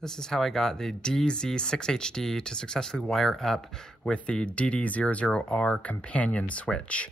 This is how I got the DZ6HD to successfully wire up with the DD00R companion switch.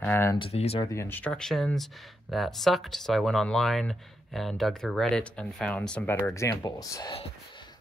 And these are the instructions that sucked. So I went online and dug through Reddit and found some better examples.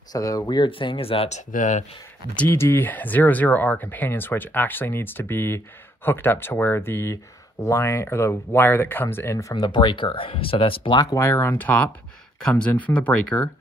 So the weird thing is that the DD00R companion switch actually needs to be hooked up to where the line or the wire that comes in from the breaker. So this black wire on top comes in from the breaker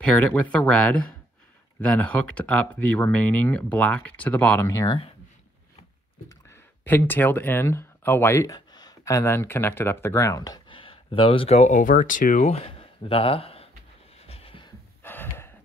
paired it with the red, then hooked up the remaining black to the bottom here, pigtailed in a white, and then connected up the ground. Those go over to the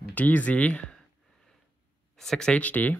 DZ 6HD.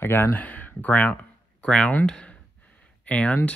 Again, ground, ground and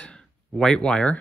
white wire.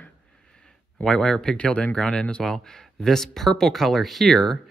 White wire pigtailed in, ground in as well. This purple color here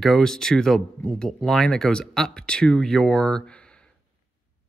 goes to the line that goes up to your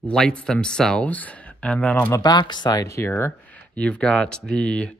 lights themselves. And then on the back side here, you've got the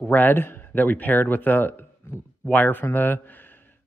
red that we paired with the wire from the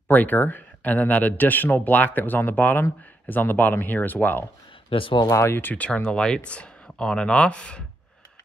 breaker. And then that additional black that was on the bottom is on the bottom here as well. This will allow you to turn the lights on and off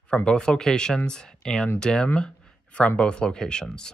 from both locations and dim from both locations.